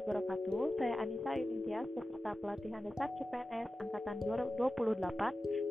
wabarakatuh. Saya Anissa Yunintias, peserta pelatihan dasar CPNS Angkatan 28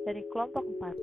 dari kelompok 4.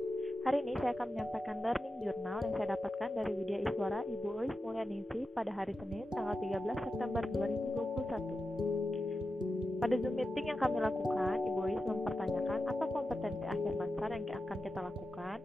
Hari ini saya akan menyampaikan learning journal yang saya dapatkan dari Widya Iswara Ibu Ois Mulyaningsi pada hari Senin tanggal 13 September 2021. Pada Zoom meeting yang kami lakukan, Ibu Ois mempertanyakan apa kompetensi akhir lansar yang akan kita lakukan.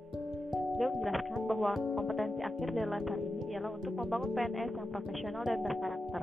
Beliau menjelaskan bahwa kompetensi akhir dari lansar ini ialah untuk membangun PNS yang profesional dan berkarakter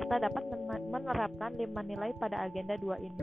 serta dapat menerapkan lima nilai pada agenda dua ini.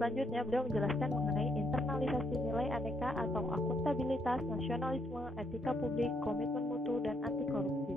Selanjutnya, beliau menjelaskan mengenai internalisasi nilai aneka atau akuntabilitas, nasionalisme, etika publik, komitmen mutu, dan anti korupsi.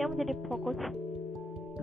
Yang menjadi fokus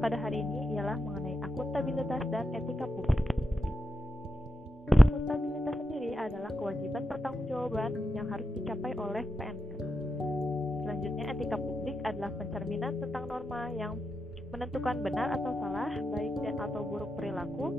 pada hari ini ialah mengenai akuntabilitas dan etika publik. Harus dicapai oleh PNS Selanjutnya, etika publik adalah pencerminan tentang norma yang menentukan benar atau salah, baik dan atau buruk perilaku,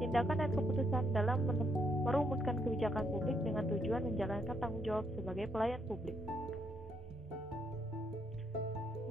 tindakan dan keputusan dalam merumuskan kebijakan publik dengan tujuan menjalankan tanggung jawab sebagai pelayan publik.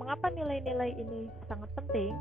Mengapa nilai-nilai ini sangat penting?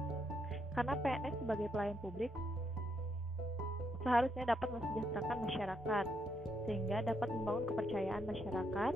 Karena PNS sebagai pelayan publik seharusnya dapat mensejahterakan masyarakat, sehingga dapat membangun kepercayaan masyarakat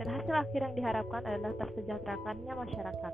dan hasil akhir yang diharapkan adalah tersejahterakannya masyarakat.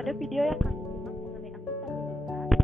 Pada video yang kami simak mengenai akuntabilitas,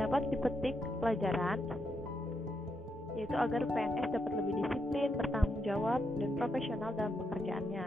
dapat dipetik pelajaran yaitu agar PNS dapat lebih disiplin, bertanggung jawab, dan profesional dalam pekerjaannya.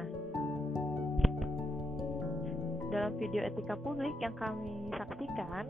Dalam video etika publik yang kami saksikan,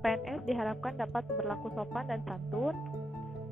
PNS diharapkan dapat berlaku sopan dan santun,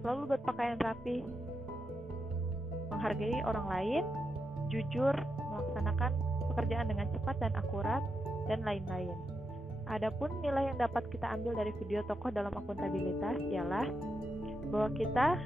selalu berpakaian rapi, menghargai orang lain, jujur, melaksanakan pekerjaan dengan cepat dan akurat, dan lain-lain. Adapun nilai yang dapat kita ambil dari video tokoh dalam akuntabilitas ialah bahwa kita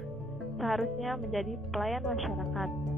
seharusnya menjadi pelayan masyarakat.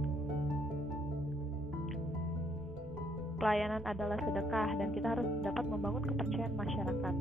Pelayanan adalah sedekah dan kita harus dapat membangun kepercayaan masyarakat.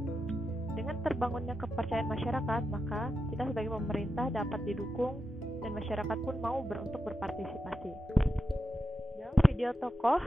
Dengan terbangunnya kepercayaan masyarakat, maka kita sebagai pemerintah dapat didukung dan masyarakat pun mau ber untuk berpartisipasi. Dalam video tokoh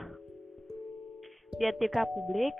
di etika publik,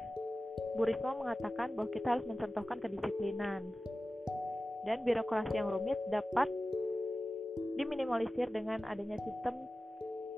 Bu Risma mengatakan bahwa kita harus mencontohkan kedisiplinan dan birokrasi yang rumit dapat diminimalisir dengan adanya sistem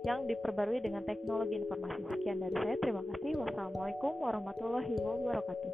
yang diperbarui dengan teknologi informasi. Sekian dari saya, terima kasih. Wassalamualaikum warahmatullahi wabarakatuh.